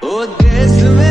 Oh, this love.